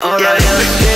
Alright, Yeah.